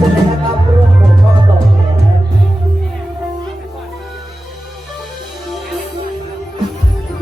เชิญเลยนะครับร่วมผมก็ตกแหน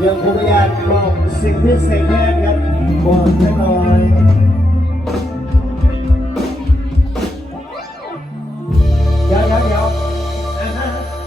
ยังผู้พยานบอกสิ่งที่เสกแค่ครับบอกให้หน่อยเดี๋ยวเดี๋ยวเดี๋ยว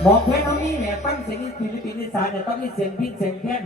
บอกแค่น้องนี่เนี่ยตั้งเสียงศิลปินอีสานเนี่ยต้องมีเสียงพินเสียงแค้น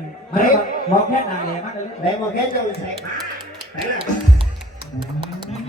บอกแค่ไหนเนี่ยมากเลยไหนบอกแค่เจ้าเสกมาไหนล่ะ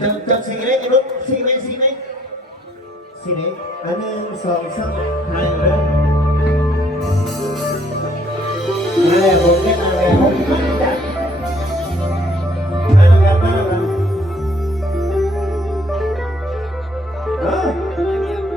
จ้าเจ้าสิ่งเล็กลูกสิ่งเล็กสิ่งเล็กสิ่งเล็กอันหนึ่งสองสามห้าหกมาแล้วบอกแค่มาแล้วมาจัดมาแล้วมาแล้วเออ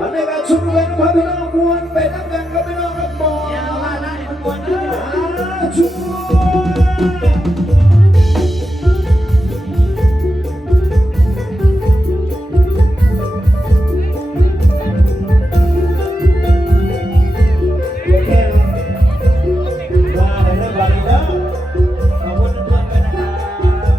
อันนี้ก็ชุมเล่นพัฒนามวลไปนักกันก็ไม่ต้องรับบอกอย่ามน้าให้มั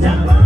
down.